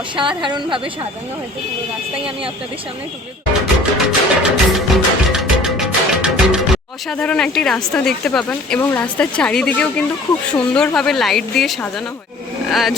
অসাধারণভাবে সাজানো হয়েছে। পুরো রাস্তায় আমি আপনাদের সামনে তুলে অসাধারণ একটি রাস্তা দেখতে পাবেন এবং রাস্তার চারিদিকেও কিন্তু খুব সুন্দরভাবে লাইট দিয়ে সাজানো হয়।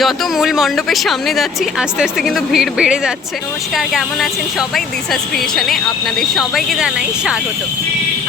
যত মূল মণ্ডপের সামনে যাচ্ছি, আস্তে আস্তে কিন্তু ভিড় বেড়ে যাচ্ছে। নমস্কার, কেমন আছেন সবাই? দিশাস ক্রিয়েশনে আপনাদের সবাইকে জানাই স্বাগত।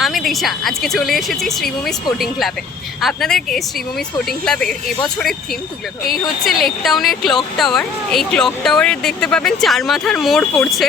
আমি দিশা, আজকে চলে এসেছি শ্রীভূমি স্পোর্টিং ক্লাবে আপনাদেরকে শ্রীভূমি স্পোর্টিং ক্লাবের এবছরের থিম তুলে। এই হচ্ছে লেক টাউনের ক্লক টাওয়ার এই ক্লক টাওয়ারের দেখতে পাবেন চার মাথার মোড় পড়ছে।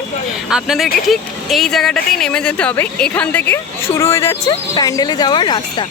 আপনাদেরকে ঠিক এই জায়গাটাতেই নেমে যেতে হবে। এখান থেকে শুরু হয়ে যাচ্ছে প্যান্ডেলে যাওয়ার রাস্তা।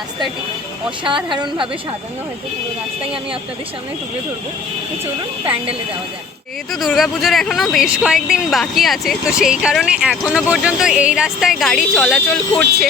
রাস্তাটি অসাধারণভাবে সাজানো হয়েছে। পুরো রাস্তায় আমি আপনাদের সামনে তুলে ধরবো। তো চলুন প্যান্ডেলে যাওয়া যাক। যেহেতু দুর্গাপুজোর এখনও বেশ কয়েকদিন বাকি আছে, তো সেই কারণে এখনও পর্যন্ত এই রাস্তায় গাড়ি চলাচল করছে।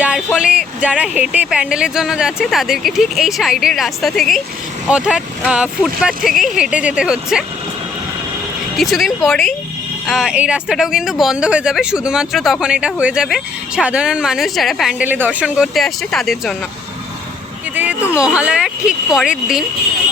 যার ফলে যারা হেঁটে প্যান্ডেলের জন্য যাচ্ছে, তাদেরকে ঠিক এই সাইডের রাস্তা থেকেই, অর্থাৎ ফুটপাথ থেকেই হেঁটে যেতে হচ্ছে। কিছুদিন পরেই এই রাস্তাটাও কিন্তু বন্ধ হয়ে যাবে। শুধুমাত্র তখন এটা হয়ে যাবে। সাধারণ মানুষ যারা প্যান্ডেলে দর্শন করতে আসছে, তাদের জন্য। যেহেতু মহালয়ার ঠিক পরের দিন,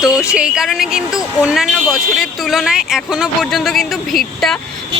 তো সেই কারণে কিন্তু অন্যান্য বছরের তুলনায় এখনও পর্যন্ত কিন্তু ভিড়টা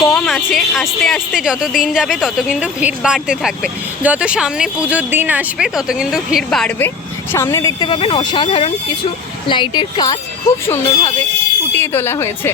কম আছে। আস্তে আস্তে যত দিন যাবে, তত কিন্তু ভিড় বাড়তে থাকবে। যত সামনে পুজোর দিন আসবে, তত কিন্তু ভিড় বাড়বে। সামনে দেখতে পাবেন অসাধারণ কিছু লাইটের কাজ। খুব সুন্দরভাবে ফুটিয়ে তোলা হয়েছে।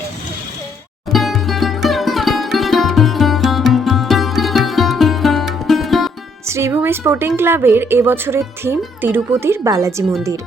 শ্রীভূমি স্পোর্টিং ক্লাবের এবছরের থিম তিরুপতির বালাজি মন্দির।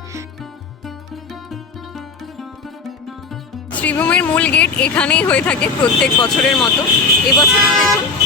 শ্রীভূমির মূল গেট এখানেই হয়ে থাকে প্রত্যেক বছরের মতো। এবছর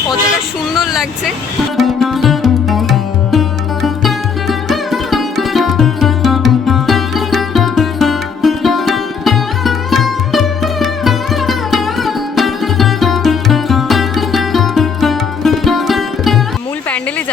কতটা সুন্দর লাগছে।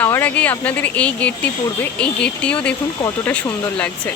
যাওয়ার আগেই আপনাদের এই গেটটি পড়বে। এই গেটটিও দেখুন কতটা সুন্দর লাগছে।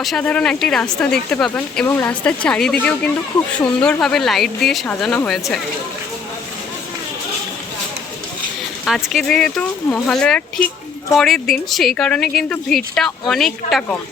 অসাধারণ একটি রাস্তা দেখতে পাবেন এবং রাস্তার চারিদিকেও কিন্তু খুব সুন্দরভাবে লাইট দিয়ে সাজানো হয়েছে। আজকে যেহেতু মহালয়ার ঠিক পরের দিন, সেই কারণে কিন্তু ভিড়টা অনেকটা কম।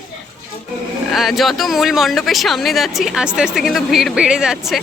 যত মূল মণ্ডপের সামনে যাচ্ছি, আস্তে আস্তে কিন্তু ভিড় বেড়ে যাচ্ছে।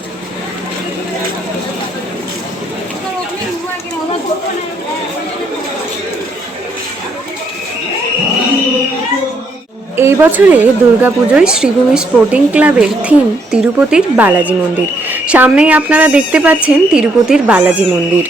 এই বছরে দুর্গাপুজোয় শ্রীভূমি স্পোর্টিং ক্লাবের থিম তিরুপতির বালাজি মন্দির। সামনেই আপনারা দেখতে পাচ্ছেন তিরুপতির বালাজি মন্দির।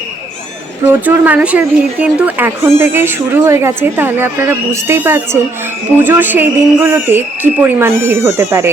প্রচুর মানুষের ভিড় কিন্তু এখন থেকে শুরু হয়ে গেছে, তাহলে আপনারা বুঝতেই পারছেন পুজোর সেই দিনগুলোতে কি পরিমাণ ভিড় হতে পারে।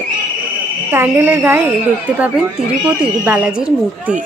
প্যান্ডেলের গায়ে দেখতে পাবেন তিরুপতির বালাজির মূর্তি।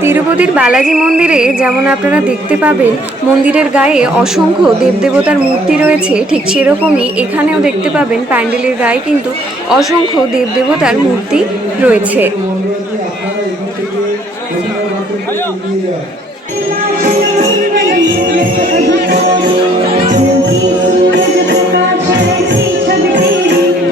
তিরুপতির বালাজি মন্দিরে যেমন আপনারা দেখতে পাবেন মন্দিরের গায়ে অসংখ্য দেবদেবতার মূর্তি রয়েছে ঠিক সেরকমই এখানেও দেখতে পাবেন প্যান্ডেলের গায়ে কিন্তু অসংখ্য দেবদেবতার মূর্তি রয়েছে।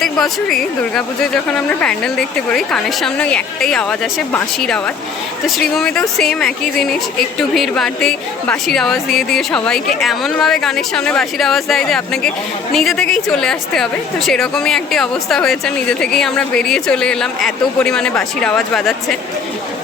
প্রত্যেক বছরই দুর্গাপুজোয় যখন আমরা প্যান্ডেল দেখতে পারি কানের সামনে ওই একটাই আওয়াজ আসে, বাঁশির আওয়াজ। তো শ্রীভূমিতেও সেম একই জিনিস, একটু ভিড় বাড়তেই বাঁশির আওয়াজ দিয়ে দিয়ে সবাইকে এমনভাবে গানের সামনে বাঁশির আওয়াজ দেয় যে আপনাকে নিজে থেকেই চলে আসতে হবে। তো সেরকমই একটি অবস্থা হয়েছে, নিজে থেকেই আমরা বেরিয়ে চলে এলাম, এত পরিমাণে বাঁশির আওয়াজ বাজাচ্ছে।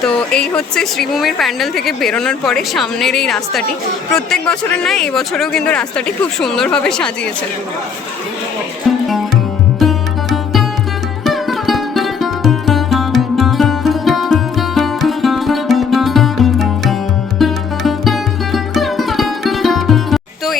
তো এই হচ্ছে শ্রীভূমির প্যান্ডেল থেকে বেরোনোর পরে সামনের এই রাস্তাটি। প্রত্যেক বছরের নয় এই বছরেও কিন্তু রাস্তাটি খুব সুন্দরভাবে সাজিয়েছে।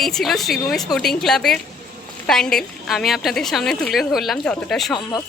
এই ছিল শ্রীভূমি স্পোর্টিং ক্লাবের প্যান্ডেল। আমি আপনাদের সামনে তুলে ধরলাম যতটা সম্ভব।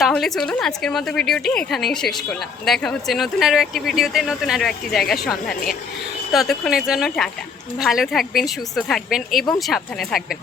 তাহলে চলুন আজকের মতো ভিডিওটি এখানেই শেষ করলাম। দেখা হচ্ছে নতুন আরও একটি ভিডিওতে, নতুন আরও একটি জায়গার সন্ধান নিয়ে। ততক্ষণের জন্য টাটা। ভালো থাকবেন, সুস্থ থাকবেন এবং সাবধানে থাকবেন।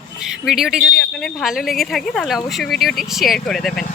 ভিডিওটি যদি আপনাদের ভালো লেগে থাকে, তাহলে অবশ্যই ভিডিওটি শেয়ার করে দেবেন।